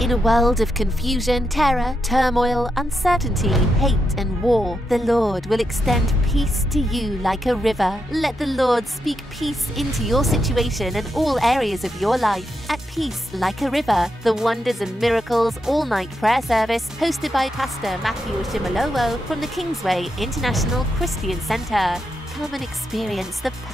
In a world of confusion, terror, turmoil, uncertainty, hate, and war, the Lord will extend peace to you like a river. Let the Lord speak peace into your situation and all areas of your life. At Peace Like a River, the Wonders and Miracles All Night Prayer Service, hosted by Pastor Matthew Ashimolowo from the Kingsway International Christian Centre. Come and experience the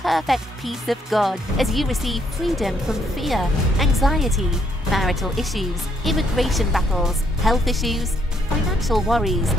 perfect peace of God as you receive freedom from fear, anxiety, marital issues, immigration battles, health issues, financial worries,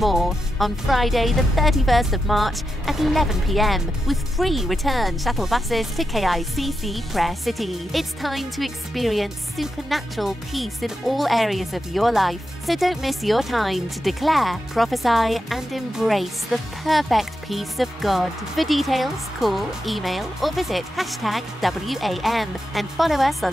more on Friday, the 31st of March at 11 pm with free return shuttle buses to KICC Prayer City. It's time to experience supernatural peace in all areas of your life. So don't miss your time to declare, prophesy, and embrace the perfect peace of God. For details, call, email, or visit hashtag WAM and follow us on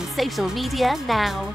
social media now.